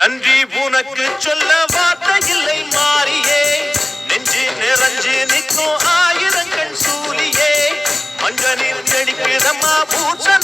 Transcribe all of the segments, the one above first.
நன்றி உனக்கு சொல்ல வார்த்தை இல்லை மாறியே. நெஞ்சு நிறைஞ்சு நிற்கும் ஆயிரங்கள் சூலியே. மஞ்சனில் செடிக்குதம்மா பூசணங்க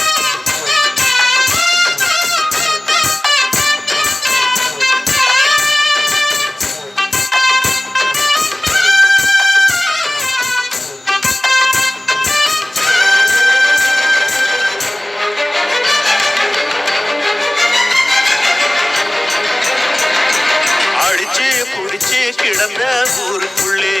அடிச்சு புடிச்சு கிடந்த ஊருக்குள்ளே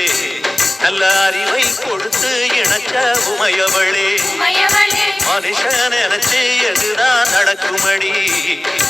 நல்ல அறிவை கொடுத்து இணக்க உமையவளே. மயவளே மனுஷன் நினைச்சு எதுதான் நடக்குமடி?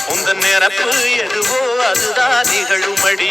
உந்த நிரப்பு எதுவோ அதுதான் நிகழுமடி.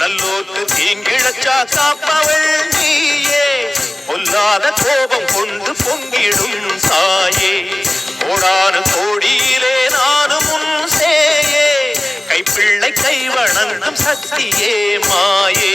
நல்லோர்க்கு தீங்கிழச்சா காப்பவள் நீயே. பொல்லாத கோபம் கொண்டு பொங்கிடும் சாயே. கோடானு கோடியிலே சக்தியே மாயே.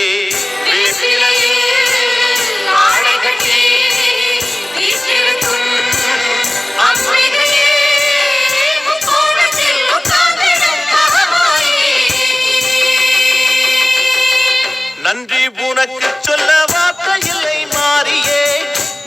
நன்றி உனக்கு சொல்ல வார்த்தை இல்லை மாறியே.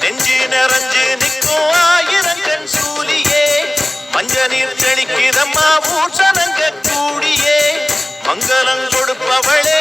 நெஞ்சு நிறைஞ்சு நிற்கும் ஆயிரங்கன் சூலியே. மஞ்ச நீர் தெளிக்கிறம்மா பூசணங்க கூடியே. மங்களங்கள் கொடுப்பவளே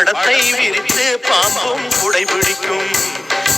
படத்தை விரித்து பாம்பும் குடை பிடிக்கும்.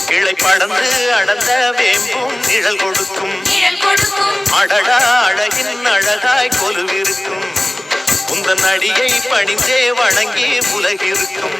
கிளை படந்து அடர்ந்த வேம்பும் நிழல் கொடுக்கும். அடடா அழகின் அழகாய் கொலுவிருக்கும். உந்தன் அடியை பணிந்தே வணங்கி உலகிருக்கும்.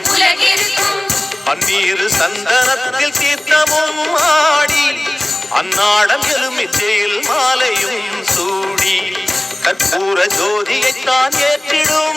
பன்னீர் சந்தனத்தில் தீர்த்தமும் ஆடி அன்னாடம் எலுமிச்சையில் மாலையும் சூடி. கற்பூர ஜோதியைத்தான் ஏற்றிடும்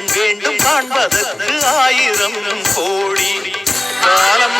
கண் வேண்டும் காண்பதற்கு ஆயிரம் கோடி. காலம்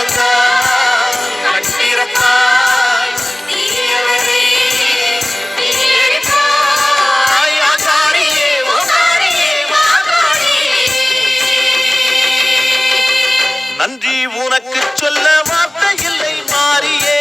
நன்றி உனக்கு சொல்ல வார்த்தை இல்லை மாறியே.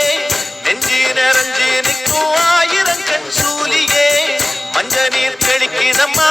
நெஞ்சி நிறைஞ்சு நிற்கும் ஆயிரம் கண் சூலியே. மஞ்ச நீர் தெளிக்கிறம்மா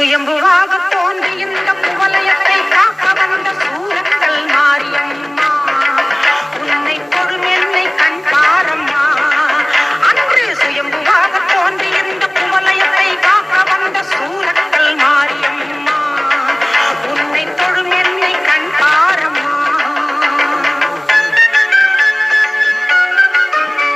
சுயம்புவாக தோன்றி இந்த குவலயத்தை காக்க வந்த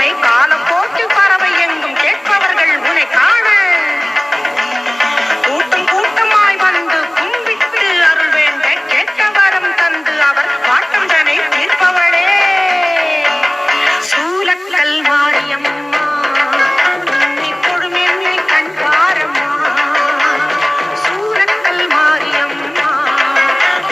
உண்மை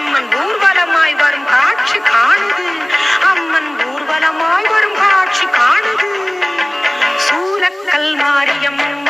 அம்மன் ஊர்வலமாய் வரும் காட்சி காணுது. அம்மன் ஊர்வலமாய் வரும் காட்சி காணுது. சூலக்கல் மாரியம்மன்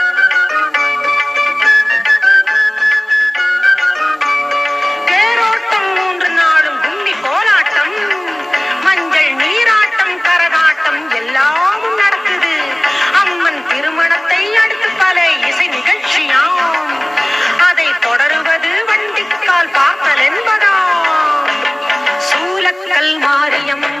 பயம்